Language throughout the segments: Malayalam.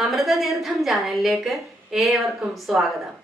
അമൃതതീർത്ഥം ചാനലിലേക്ക് ഏവർക്കും സ്വാഗതം.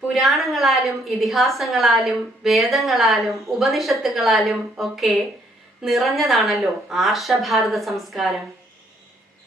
പുരാണങ്ങളാലും ഇതിഹാസങ്ങളാലും വേദങ്ങളാലും ഉപനിഷത്തുകളാലും ഒക്കെ നിറഞ്ഞതാണല്ലോ ആർഷഭാരത സംസ്കാരം.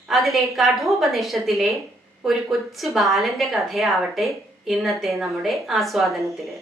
അതിലെ കഠോപനിഷത്തിലെ ഒരു കൊച്ചു ബാലന്റെ കഥയാവട്ടെ ഇന്നത്തെ നമ്മുടെ ആസ്വാദനത്തിൽ.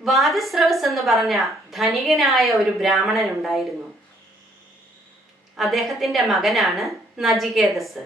വാദസ്രവസ് എന്ന് പറഞ്ഞ ധനികനായ ഒരു ബ്രാഹ്മണൻ ഉണ്ടായിരുന്നു അദ്ദേഹത്തിന്റെ മകനാണ് നജികേതസ്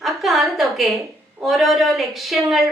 അക്കാലത്തൊക്കെ ഓരോരോ ലക്ഷ്യങ്ങൾ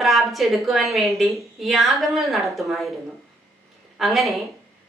പ്രാപിച്ചെടുക്കുവാൻ വേണ്ടി യാഗങ്ങൾ നടത്തുമായിരുന്നു. അങ്ങനെ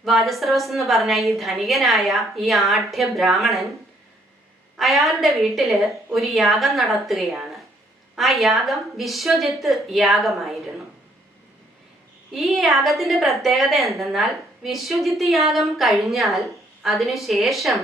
വാജസ്രവസ് എന്ന് പറഞ്ഞ ഈ ധനികനായ ഈ ആഢ്യ ബ്രാഹ്മണൻ അയാളുടെ വീട്ടിൽ ഒരു യാഗം നടത്തുകയാണ്. ആ യാഗം വിശ്വജിത്ത് യാഗമായിരുന്നു. ഈ യാഗത്തിന്റെ പ്രത്യേകത എന്തെന്നാൽ വിശ്വജിത്ത് യാഗം കഴിഞ്ഞാൽ അതിനുശേഷം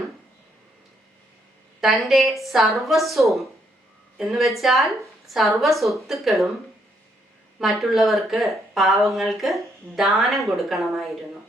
തന്റെ സർവസ്വവും എന്ന് വെച്ചാൽ സർവ സ്വത്തുക്കളും മറ്റുള്ളവർക്ക് പാവങ്ങൾക്ക് ദാനം കൊടുക്കണമായിരുന്നു.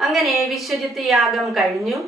അങ്ങനെ വിശ്വജിത്ത് യാഗം കഴിഞ്ഞു.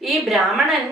ഈ ബ്രാഹ്മണൻ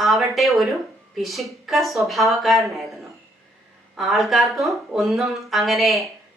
ആവട്ടെ ഒരു പിശുക്ക സ്വഭാവക്കാരനായിരുന്നു. ആൾക്കാർക്കും ഒന്നും അങ്ങനെ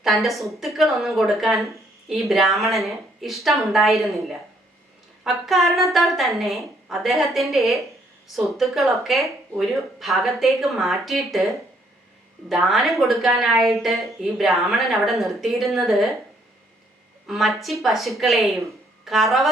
തന്റെ സ്വത്തുക്കളൊന്നും കൊടുക്കാൻ ഈ ബ്രാഹ്മണന് ഇഷ്ടമുണ്ടായിരുന്നില്ല. അക്കാരണത്താൽ തന്നെ അദ്ദേഹത്തിന്റെ സ്വത്തുക്കളൊക്കെ ഒരു ഭാഗത്തേക്ക് മാറ്റിയിട്ട് ദാനം കൊടുക്കാനായിട്ട് ഈ ബ്രാഹ്മണൻ അവിടെ നിർത്തിയിരുന്നത് മച്ചി പശുക്കളെയും കറവ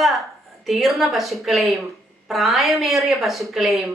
തീർന്ന പശുക്കളെയും പ്രായമേറിയ പശുക്കളെയും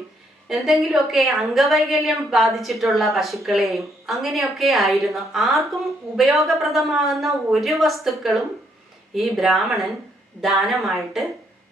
എന്തെങ്കിലുമൊക്കെ അംഗവൈകല്യം ബാധിച്ചിട്ടുള്ള പശുക്കളെയും അങ്ങനെയൊക്കെ ആയിരുന്നു. ആർക്കും ഉപയോഗപ്രദമാകുന്ന ഒരു വസ്തുക്കളും ഈ ബ്രാഹ്മണൻ ദാനമായിട്ട്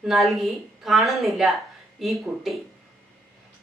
നൽകി കാണുന്നില്ല ഈ കുട്ടി.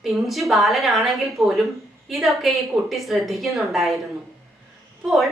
പിഞ്ചു ബാലനാണെങ്കിൽ പോലും ഇതൊക്കെ ഈ കുട്ടി ശ്രദ്ധിക്കുന്നുണ്ടായിരുന്നു. അപ്പോൾ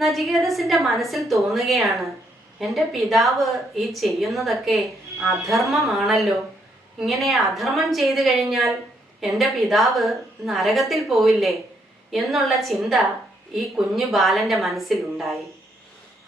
നചികേതസിന്റെ മനസ്സിൽ തോന്നുകയാണ് എന്റെ പിതാവ് ഈ ചെയ്യുന്നതൊക്കെ അധർമ്മമാണല്ലോ. ഇങ്ങനെ അധർമ്മം ചെയ്തു കഴിഞ്ഞാൽ എന്റെ പിതാവ് നരകത്തിൽ പോവില്ലേ? എന്നുള്ള ചിന്ത ഈ കുഞ്ഞു ബാലന്റെ മനസ്സിലുണ്ടായി.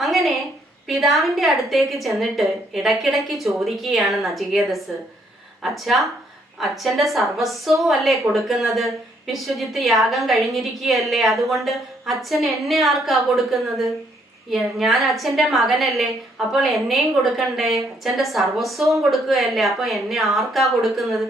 അങ്ങനെ പിതാവിന്റെ അടുത്തേക്ക് ചെന്നിട്ട് ഇടയ്ക്കിടയ്ക്ക് ചോദിക്കുകയാണ് നചികേതസ്. അച്ഛ അച്ഛന്റെ സർവസ്വവും അല്ലേ കൊടുക്കുന്നത്? വിശ്വജിത്ത് യാഗം കഴിഞ്ഞിരിക്കുകയല്ലേ അതുകൊണ്ട് അച്ഛൻ എന്നെ ആർക്കാ കൊടുക്കുന്നത്? ഞാൻ അച്ഛന്റെ മകനല്ലേ അപ്പോൾ എന്നെയും കൊടുക്കണ്ടേ? അച്ഛന്റെ സർവസ്വവും കൊടുക്കുകയല്ലേ അപ്പോൾ എന്നെ ആർക്കാ കൊടുക്കുന്നത്?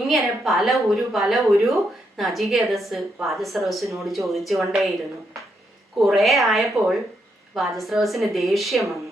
ഇങ്ങനെ പല ഒരു പല ഒരു നചികേതസ് വാജസ്രവസിനോട് ചോദിച്ചുകൊണ്ടേയിരുന്നു. കുറെ ആയപ്പോൾ വാജസ്രവസിന് ദേഷ്യം വന്നു.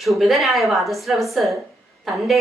ക്ഷുഭിതനായ വാജസ്രവസ് തന്റെ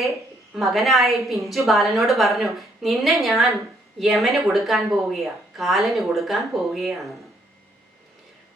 മകനായ പിഞ്ചു ബാലനോട് പറഞ്ഞു നിന്നെ ഞാൻ യമന് കൊടുക്കാൻ പോവുകയാണ് കാലന് കൊടുക്കാൻ പോവുകയാണെന്ന്.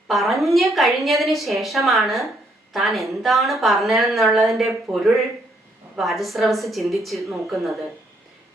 പറഞ്ഞു കഴിഞ്ഞതിന് ശേഷമാണ് താൻ എന്താണ് പറഞ്ഞതെന്നുള്ളതിന്റെ പൊരുൾ വാജസ്രവസ് ചിന്തിച്ച് നോക്കുന്നത്.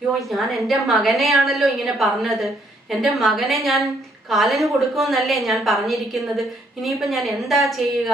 അയ്യോ ഞാൻ എന്റെ മകനെയാണല്ലോ ഇങ്ങനെ പറഞ്ഞത്. എന്റെ മകനെ ഞാൻ കാലന് കൊടുക്കുമെന്നല്ലേ ഞാൻ പറഞ്ഞിരിക്കുന്നത്. ഇനിയിപ്പോൾ ഞാൻ എന്താ ചെയ്യുക?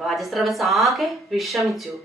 വാജസ്രവസ് ആകെ വിഷമിച്ചു.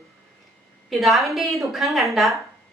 പിതാവിന്റെ ഈ ദുഃഖം കണ്ട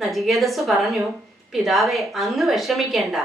നചികേതസ് പറഞ്ഞു പിതാവെ അങ്ങ് വിഷമിക്കേണ്ട.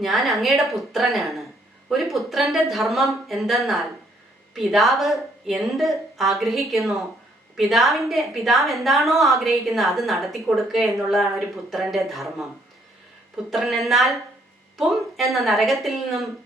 ഞാൻ അങ്ങയുടെ പുത്രനാണ്. ഒരു പുത്രന്റെ ധർമ്മം എന്തെന്നാൽ പിതാവ് എന്ത് ആഗ്രഹിക്കുന്നോ? പിതാവിന്റെ പിതാവ് എന്താണോ ആഗ്രഹിക്കുന്നത് അത് നടത്തി കൊടുക്കുക എന്നുള്ളതാണ് ഒരു പുത്രന്റെ ധർമ്മം. പുത്രൻ എന്നാൽ പും എന്ന നരകത്തിൽ നിന്നും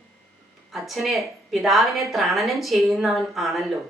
അച്ഛനെ പിതാവിനെ ത്രാണനം ചെയ്യുന്നവൻ ആണല്ലോ.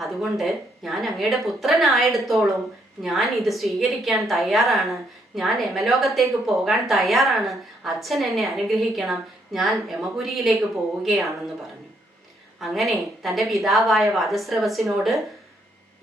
അതുകൊണ്ട് ഞാൻ അങ്ങയുടെ പുത്രനായെടുത്തോളും. ഞാൻ ഇത് സ്വീകരിക്കാൻ തയ്യാറാണ്. ഞാൻ യമലോകത്തേക്ക് പോകാൻ തയ്യാറാണ്. അച്ഛൻ എന്നെ അനുഗ്രഹിക്കണം. ഞാൻ യമപുരിയിലേക്ക് പോവുകയാണെന്ന് പറഞ്ഞു. അങ്ങനെ തന്റെ പിതാവായ വാജസ്രവസിനോട്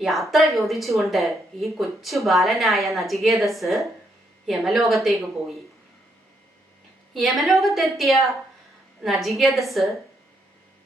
യാത്ര ചോദിച്ചുകൊണ്ട് ഈ കൊച്ചു ബാലനായ നചികേതസ് യമലോകത്തേക്ക് പോയി. യമലോകത്തെത്തിയ നചികേതസ്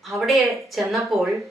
അവിടെ ചെന്നപ്പോൾ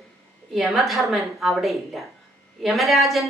യമധർമ്മൻ അവിടെയില്ല. യമരാജൻ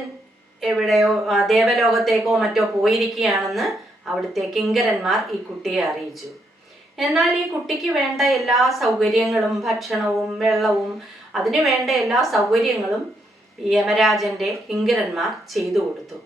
എവിടെയോ ദേവലോകത്തേക്കോ മറ്റോ പോയിരിക്കുകയാണെന്ന് അവിടുത്തെ കിങ്കരന്മാർ ഈ കുട്ടിയെ അറിയിച്ചു. എന്നാൽ ഈ കുട്ടിക്ക് വേണ്ട എല്ലാ സൗകര്യങ്ങളും ഭക്ഷണവും വെള്ളവും അതിന് വേണ്ട എല്ലാ സൗകര്യങ്ങളും യമരാജന്റെ കിങ്കരന്മാർ ചെയ്തു കൊടുത്തു.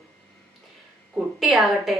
കുട്ടിയാകട്ടെ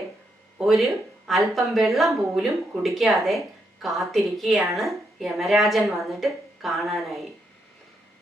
ഒരു അല്പം വെള്ളം പോലും കുടിക്കാതെ കാത്തിരിക്കുകയാണ് യമരാജൻ വന്നിട്ട് കാണാനായി.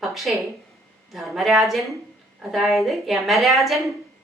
പക്ഷേ ധർമ്മരാജൻ അതായത് യമരാജൻ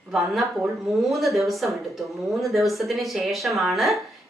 വന്നപ്പോൾ മൂന്ന് ദിവസം എടുത്തു മൂന്ന് ദിവസത്തിന് ശേഷമാണ്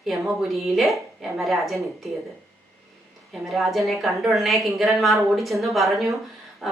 യമപുരിയിൽ യമരാജൻ എത്തിയത്. യമരാജനെ കണ്ടുടനെ കിങ്കരന്മാർ ഓടിച്ചെന്ന് പറഞ്ഞു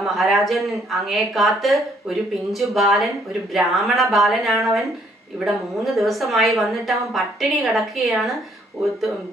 മഹാരാജൻ അങ്ങേക്കാത്ത് ഒരു പിഞ്ചു ബാലൻ ഒരു ബ്രാഹ്മണ ബാലനാണവൻ. ഇവിടെ മൂന്ന് ദിവസമായി വന്നിട്ട് അവൻ പട്ടിണി കിടക്കുകയാണ്.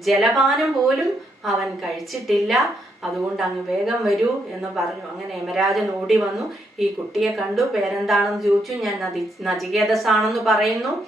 ജലപാനം പോലും അവൻ കഴിച്ചിട്ടില്ല. അതുകൊണ്ട് അങ്ങ് വേഗം വരൂ എന്ന് പറഞ്ഞു. അങ്ങനെ യമരാജൻ ഓടി വന്നു. ഈ കുട്ടിയെ കണ്ടു. പേരെന്താണെന്ന് ചോദിച്ചു. ഞാൻ നദി നജികേതസാണെന്ന് പറയുന്നു.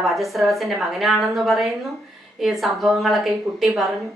വജസ്രവസിന്റെ മകനാണെന്ന് പറയുന്നു. ഈ സംഭവങ്ങളൊക്കെ ഈ കുട്ടി പറഞ്ഞു.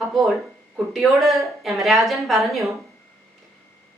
അപ്പോൾ കുട്ടിയോട് യമരാജൻ പറഞ്ഞു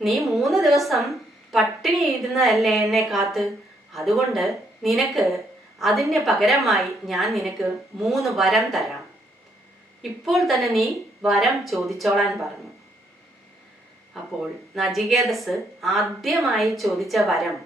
നീ മൂന്ന് ദിവസം പട്ടിണി ഇരുന്നതല്ലേ എന്നെ കാത്ത്? അതുകൊണ്ട് നിനക്ക് അതിന് പകരമായി ഞാൻ നിനക്ക് മൂന്ന് വരം തരാം. ഇപ്പോൾ തന്നെ നീ വരം ചോദിച്ചോളാൻ പറഞ്ഞു. അപ്പോൾ നജികേദസ് ആദ്യമായി ചോദിച്ച വരം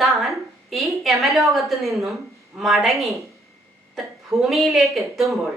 താൻ ഈ യമലോകത്ത് നിന്നും മടങ്ങി ഭൂമിയിലേക്ക് എത്തുമ്പോൾ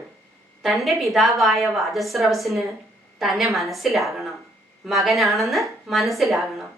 തന്റെ പിതാവായ വാജസ്രവസിന് തന്നെ മനസ്സിലാകണം. മകനാണെന്ന് മനസ്സിലാകണം.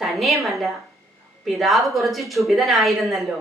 തന്നെയുമല്ല പിതാവ് കുറച്ച് ക്ഷുഭിതനായിരുന്നല്ലോ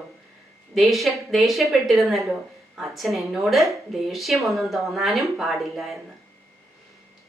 ദേഷ്യ ദേഷ്യപ്പെട്ടിരുന്നല്ലോ അച്ഛൻ എന്നോട് ദേഷ്യമൊന്നും തോന്നാനും പാടില്ല എന്ന്.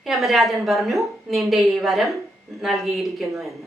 യമരാജൻ പറഞ്ഞു നിന്റെ ഈ വരം നൽകിയിരിക്കുന്നു എന്ന്.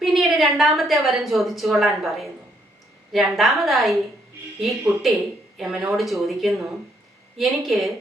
പിന്നീട് രണ്ടാമത്തെ വരം ചോദിച്ചു കൊള്ളാൻ പറയുന്നു. രണ്ടാമതായി ഈ കുട്ടി യമനോട് ചോദിക്കുന്നു എനിക്ക്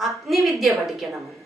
അഗ്നിവിദ്യ പഠിക്കണമെന്ന്.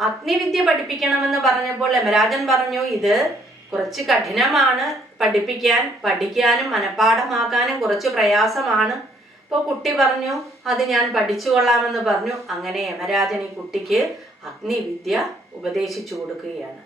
അഗ്നിവിദ്യ പഠിപ്പിക്കണമെന്ന് പറഞ്ഞപ്പോൾ യമരാജൻ പറഞ്ഞു ഇത് കുറച്ച് കഠിനമാണ് പഠിപ്പിക്കാൻ പഠിക്കാനും മനഃപ്പാഠമാക്കാനും കുറച്ച് പ്രയാസമാണ്. അപ്പോൾ കുട്ടി പറഞ്ഞു അത് ഞാൻ പഠിച്ചു കൊള്ളാമെന്ന് പറഞ്ഞു. അങ്ങനെ യമരാജൻ ഈ കുട്ടിക്ക് അഗ്നിവിദ്യ ഉപദേശിച്ചു കൊടുക്കുകയാണ്.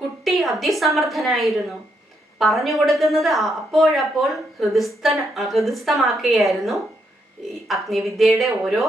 കുട്ടി അതിസമർത്ഥനായിരുന്നു. പറഞ്ഞു കൊടുക്കുന്നത് അപ്പോഴപ്പോൾ ഹൃദസ്ഥന ഹൃദസ്ഥമാക്കുകയായിരുന്നു. അഗ്നിവിദ്യയുടെ ഓരോ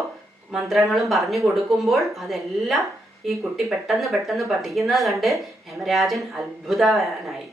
മന്ത്രങ്ങളും പറഞ്ഞു കൊടുക്കുമ്പോൾ അതെല്ലാം ഈ കുട്ടി പെട്ടെന്ന് പെട്ടെന്ന് പഠിക്കുന്നത് കണ്ട് യമരാജൻ അത്ഭുതനായി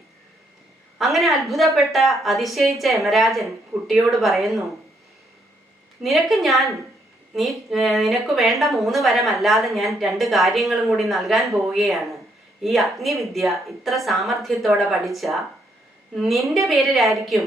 അങ്ങനെ അത്ഭുതപ്പെട്ട അതിശയിച്ച യമരാജൻ കുട്ടിയോട് പറയുന്നു നിനക്ക് ഞാൻ നീ നിനക്ക് വേണ്ട മൂന്ന് വരമല്ലാതെ ഞാൻ രണ്ട് കാര്യങ്ങളും കൂടി നൽകാൻ പോവുകയാണ്. ഈ അഗ്നിവിദ്യ ഇത്ര സാമർഥ്യത്തോടെ പഠിച്ച നിന്റെ പേരിലായിരിക്കും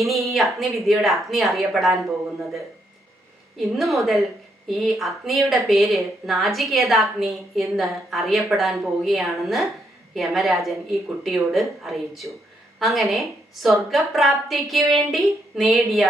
ഇനി ഈ അഗ്നിവിദ്യയുടെ അഗ്നി അറിയപ്പെടാൻ പോകുന്നത്. ഇന്നു മുതൽ ഈ അഗ്നിയുടെ പേര് നാജികേതാഗ്നി എന്ന് അറിയപ്പെടാൻ പോവുകയാണെന്ന് യമരാജൻ ഈ കുട്ടിയോട് അറിയിച്ചു. അങ്ങനെ സ്വർഗപ്രാപ്തിക്ക് വേണ്ടി നേടിയ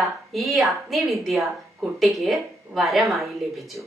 ഈ അഗ്നിവിദ്യ കുട്ടിക്ക് വരമായി ലഭിച്ചു.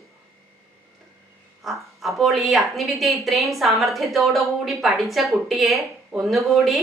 അപ്പോൾ ഈ അഗ്നിവിദ്യ ഇത്രയും സാമർഥ്യത്തോടുകൂടി പഠിച്ച കുട്ടിയെ ഒന്നുകൂടി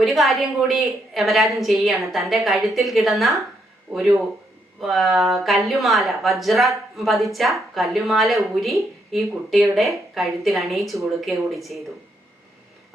ഒരു കാര്യം കൂടി യമരാജൻ ചെയ്യുകയാണ്. തന്റെ കഴുത്തിൽ കിടന്ന ഒരു കല്ലുമാല വജ്ര പതിച്ച കല്ലുമാല ഊരി ഈ കുട്ടിയുടെ കഴുത്തിൽ അണിയിച്ചു കൊടുക്കുക കൂടി ചെയ്തു.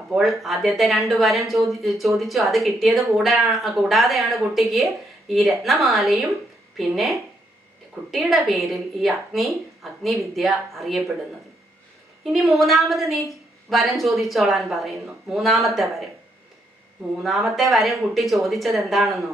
അപ്പോൾ ആദ്യത്തെ രണ്ടു വരം ചോദി ചോദിച്ചു. അത് കിട്ടിയത് കൂടാ കൂടാതെയാണ് കുട്ടിക്ക് ഈ രത്നമാലയും പിന്നെ കുട്ടിയുടെ പേരിൽ ഈ അഗ്നി അഗ്നിവിദ്യ അറിയപ്പെടുന്നത്. ഇനി മൂന്നാമത് നീ വരം ചോദിച്ചോളാൻ പറയുന്നു. മൂന്നാമത്തെ വരം. മൂന്നാമത്തെ വരം കുട്ടി ചോദിച്ചത് എന്താണെന്നോ?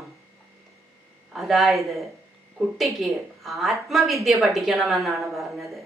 അതായത് കുട്ടിക്ക് ആത്മവിദ്യ പഠിക്കണമെന്നാണ് പറഞ്ഞത്.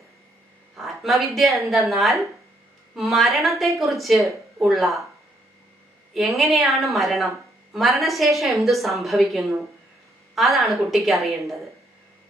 ആത്മവിദ്യ എന്തെന്നാൽ മരണത്തെക്കുറിച്ച് ഉള്ള എങ്ങനെയാണ് മരണം? മരണശേഷം എന്ത് സംഭവിക്കുന്നു? അതാണ് കുട്ടിക്ക് അറിയേണ്ടത്.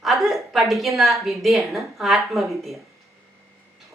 അത് പഠിക്കുന്ന വിദ്യയാണ് ആത്മവിദ്യ.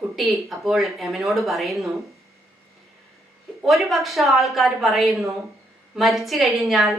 കുട്ടി അപ്പോൾ യമനോട് പറയുന്നു ഒരു പക്ഷെ ആൾക്കാർ പറയുന്നു മരിച്ചു കഴിഞ്ഞാൽ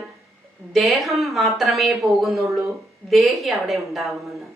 ദേഹം മാത്രമേ പോകുന്നുള്ളൂ ദേഹി അവിടെ ഉണ്ടാകുമെന്ന്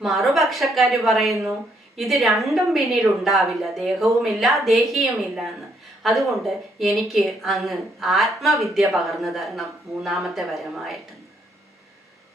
മറുപക്ഷക്കാർ പറയുന്നു ഇത് രണ്ടും പിന്നീട് ഉണ്ടാവില്ല ദേഹവുമില്ല ദേഹിയുമില്ല എന്ന്. അതുകൊണ്ട് എനിക്ക് അങ്ങ് ആത്മവിദ്യ പകർന്നു തരണം മൂന്നാമത്തെ വരമായിട്ട്.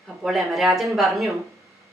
അപ്പോൾ യമരാജൻ പറഞ്ഞു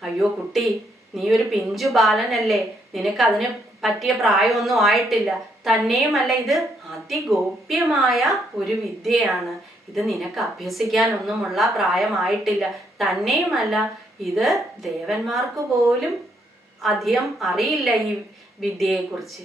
അയ്യോ കുട്ടി നീ ഒരു പിഞ്ചു ബാലനല്ലേ? നിനക്ക് അതിന് പറ്റിയ പ്രായമൊന്നും ആയിട്ടില്ല. തന്നെയുമല്ല ഇത് അതിഗോപ്യമായ ഒരു വിദ്യയാണ്. ഇത് നിനക്ക് അഭ്യസിക്കാനൊന്നുമുള്ള പ്രായമായിട്ടില്ല. തന്നെയുമല്ല ഇത് ദേവന്മാർക്ക് പോലും അധികം അറിയില്ല ഈ വിദ്യയെക്കുറിച്ച്.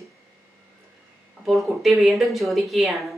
അപ്പോൾ കുട്ടി വീണ്ടും ചോദിക്കുകയാണ്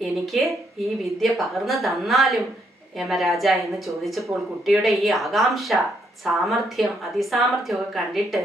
എനിക്ക് ഈ വിദ്യ പകർന്നു തന്നാലും യമരാജ എന്ന് ചോദിച്ചപ്പോൾ കുട്ടിയുടെ ഈ ആകാംക്ഷ സാമർഥ്യം അതിസാമർഥ്യമൊക്കെ കണ്ടിട്ട്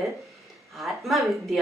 ആത്മവിദ്യ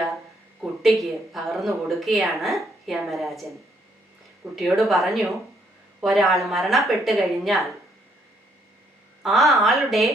കുട്ടിക്ക് പകർന്നു കൊടുക്കുകയാണ് യമരാജൻ. കുട്ടിയോട് പറഞ്ഞു ഒരാൾ മരണപ്പെട്ട് കഴിഞ്ഞാൽ ആ ആളുടെ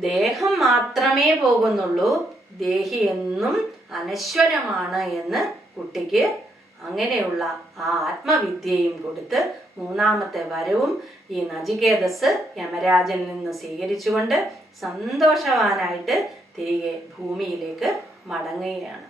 ദേഹം മാത്രമേ പോകുന്നുള്ളൂ ദേഹി എന്നും അനശ്വരമാണ് എന്ന് കുട്ടിക്ക് അങ്ങനെയുള്ള ആ ആത്മവിദ്യയും കൊടുത്ത് മൂന്നാമത്തെ വരവും ഈ നചികേതസ് യമരാജനിൽ നിന്ന് സ്വീകരിച്ചുകൊണ്ട് സന്തോഷവാനായിട്ട് തിരികെ ഭൂമിയിലേക്ക് മടങ്ങുകയാണ്.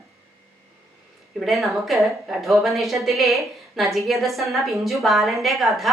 ഇവിടെ നമുക്ക് കഠോപനിഷത്തിലെ നചികേതസ് എന്ന പിഞ്ചു ബാലന്റെ കഥ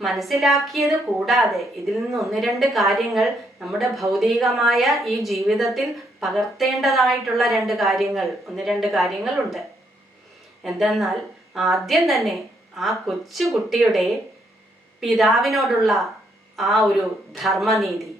മനസ്സിലാക്കിയത് കൂടാതെ ഇതിൽ നിന്ന് ഒന്ന് രണ്ട് കാര്യങ്ങൾ നമ്മുടെ ഭൗതികമായ ഈ ജീവിതത്തിൽ പകർത്തേണ്ടതായിട്ടുള്ള രണ്ട് കാര്യങ്ങൾ ഒന്ന് രണ്ട് കാര്യങ്ങളുണ്ട്. എന്തെന്നാൽ ആദ്യം തന്നെ ആ കൊച്ചുകുട്ടിയുടെ പിതാവിനോടുള്ള ആ ഒരു ധർമ്മനീതി.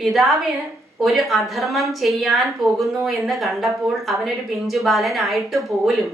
പിതാവിന് ഒരു അധർമ്മം ചെയ്യാൻ പോകുന്നു എന്ന് കണ്ടപ്പോൾ അവനൊരു പിഞ്ചുബാലനായിട്ട് പോലും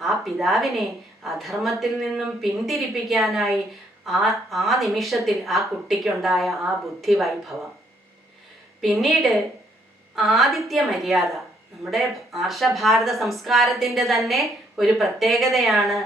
ആ പിതാവിനെ അധർമ്മത്തിൽ നിന്നും പിന്തിരിപ്പിക്കാനായി ആ ആ നിമിഷത്തിൽ ആ കുട്ടിക്കുണ്ടായ ആ ബുദ്ധി വൈഭവം പിന്നീട് ആദിത്യ മര്യാദ നമ്മുടെ ആർഷഭാരത സംസ്കാരത്തിന്റെ തന്നെ ഒരു പ്രത്യേകതയാണ്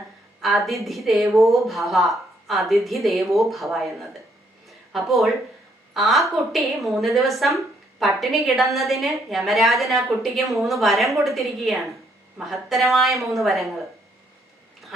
അതിഥി ദേവോ ഭവ അതിഥി ദേവോ ഭവ എന്നത്. അപ്പോൾ ആ കുട്ടി മൂന്ന് ദിവസം പട്ടിണി കിടന്നതിന് യമരാജൻ ആ കുട്ടിക്ക് മൂന്ന് വരം കൊടുത്തിരിക്കുകയാണ്. മഹത്തരമായ മൂന്ന് വരങ്ങൾ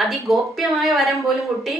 അതിഗോപ്യമായ വരം പോലും കുട്ടി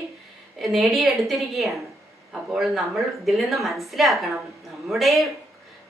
നേടിയെടുത്തിരിക്കുകയാണ്. അപ്പോൾ നമ്മൾ ഇതിൽ നിന്ന് മനസ്സിലാക്കണം നമ്മുടെ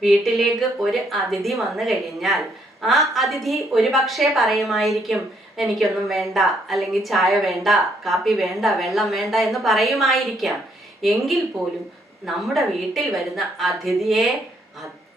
വീട്ടിലേക്ക് ഒരു അതിഥി വന്നു കഴിഞ്ഞാൽ ആ അതിഥി ഒരു പക്ഷേ പറയുമായിരിക്കും എനിക്കൊന്നും വേണ്ട അല്ലെങ്കിൽ ചായ വേണ്ട കാപ്പി വേണ്ട വെള്ളം വേണ്ട എന്ന് പറയുമായിരിക്കാം. എങ്കിൽ പോലും നമ്മുടെ വീട്ടിൽ വരുന്ന അതിഥിയെ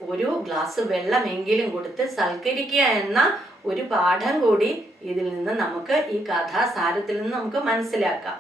ഒരു ഗ്ലാസ് വെള്ളമെങ്കിലും കൊടുത്ത് സൽക്കരിക്കുക എന്ന ഒരു പാഠം കൂടി ഇതിൽ നിന്ന് നമുക്ക് ഈ കഥാസാരത്തിൽ നിന്ന് നമുക്ക് മനസ്സിലാക്കാം.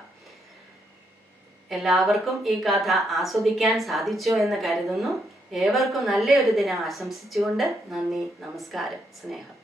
എല്ലാവർക്കും ഈ കഥ ആസ്വദിക്കാൻ സാധിച്ചു എന്ന് കരുതുന്നു. ഏവർക്കും നല്ലൊരു ദിനം ആശംസിച്ചുകൊണ്ട് നന്ദി നമസ്കാരം സ്നേഹം.